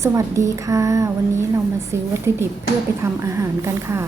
สวัสดีค่ะ วันนี้เรามาซื้อวัตถุดิบเพื่อไปทำอาหารกันค่ะ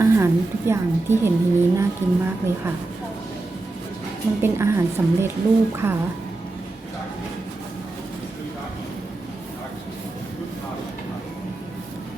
อาหารทุกอย่างที่เห็นในนี้น่ากินมากเลยค่ะ มันเป็นอาหารสำเร็จรูปค่ะ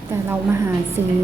แต่เรามาหาซื้อ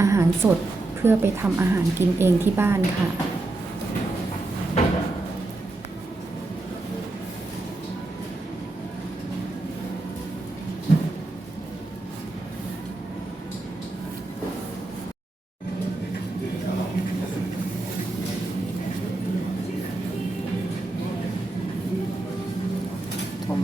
อาหารสดเพื่อไปทำอาหารกินเองที่บ้านค่ะ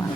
มา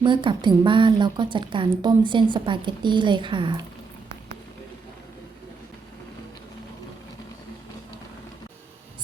เมื่อกลับถึงบ้านเราก็จัดการต้มเส้นสปาเกตตี้เลยค่ะ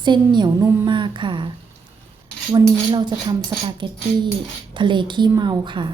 เส้นเหนียวนุ่มมากค่ะ วันนี้เราจะทำสปาเกตตี้ทะเลขี้เมาค่ะ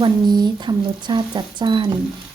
วันนี้ทำรสชาติจัดจ้าน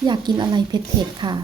อยากกินอะไรเผ็ดๆค่ะ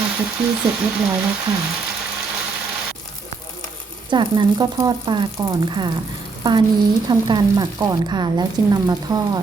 ปาเกตตี้เสร็จเรียบร้อยแล้วค่ะ จากนั้นก็ทอดปลาก่อนค่ะ ปลานี้ทำการหมักก่อนค่ะ แล้วจึงนำมาทอด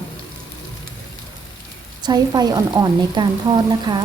ใช้ไฟอ่อนๆในการทอดนะคะ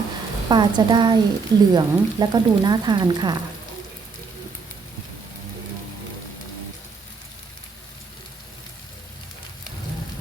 ปลาจะได้เหลืองแล้วก็ดูน่าทานค่ะ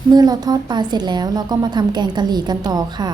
เมื่อเราทอดปลาเสร็จแล้วเราก็มาทำแกงกะหรี่กันต่อค่ะ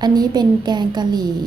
อันนี้เป็นแกงกะหรี่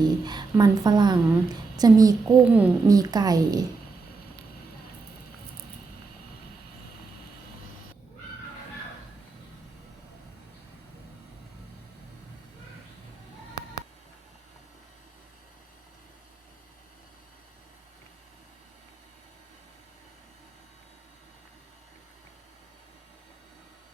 มันฝรั่ง จะมีกุ้ง มีไก่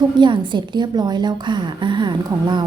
ทุกอย่างเสร็จเรียบร้อยแล้วค่ะ อาหารของเรา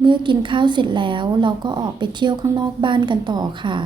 เมื่อกินข้าวเสร็จแล้วเราก็ออกไปเที่ยวข้างนอกบ้านกันต่อค่ะ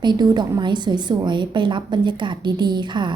ไปดูดอกไม้สวยๆ ไปรับบรรยากาศดีๆ ค่ะ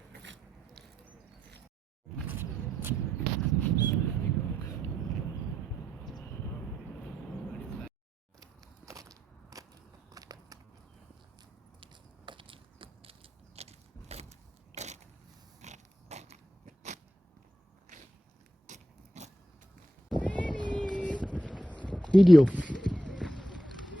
Video. Hãy subscribe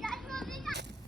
cho kênh Ghiền Mì Gõ Để không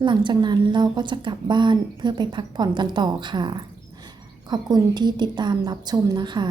bỏ lỡ หลังจากนั้นเราก็จะกลับบ้านเพื่อไปพักผ่อนกันต่อค่ะ ขอบคุณที่ติดตามรับชมนะคะ